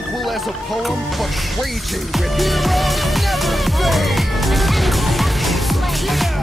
tranquil as a poem, but raging with heroes never fade. Yeah.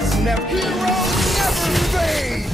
Heroes never fade!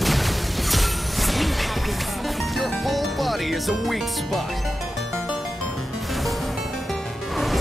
Your whole body is a weak spot.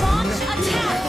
Launch attack!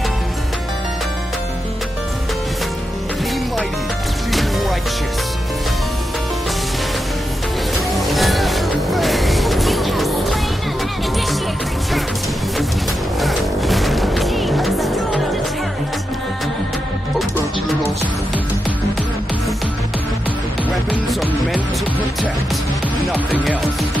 Thank you.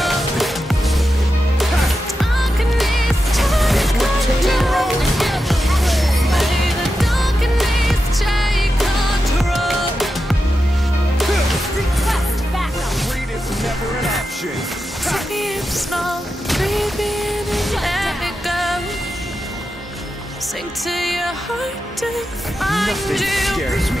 Find Nothing you. scares me.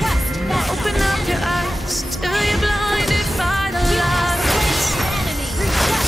Open up your eyes till you're blinded by the lights,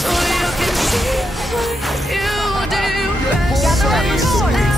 so you can see what you do. body is a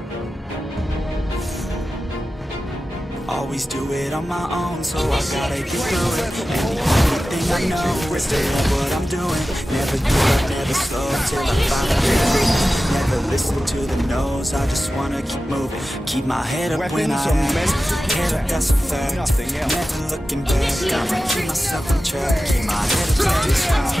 on my own, so I gotta get through it. And the only thing I know is to love what I'm doing. Never give up, never slow till I finally it. Never listen to the no's, I just wanna keep moving. Keep my head up when I Weapons are meant act. Head up, that's a fact. Never looking back, I'ma keep myself on track. Keep my head up, it's fine.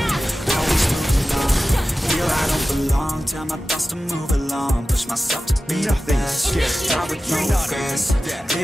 Always moving on. Feel I don't belong, tell my thoughts to move along. Push myself to be the Nothing best. scares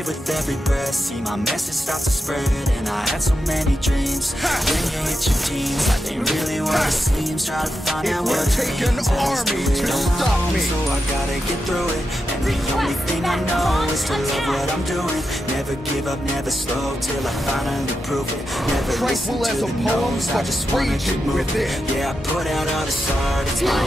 with every breath. See my message start to spread, and I had so many dreams. When you hit your teens, life ain't really what it seems. Try to find It out what it take an army to stop own, me. So I gotta get through it. And the only thing I know is to love what I'm doing. Never give up, never slow till I finally prove it. Never listen Tranquil to the no's. I just wanna keep moving. Yeah, I put out all this art. It's my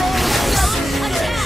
medicine. Yeah,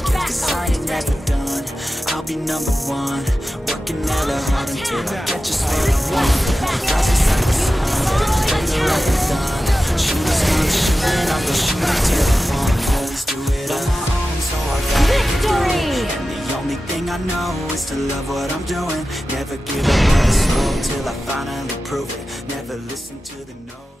To love what I'm doing, never give up, never slow till I finally prove it, never listen to the no's.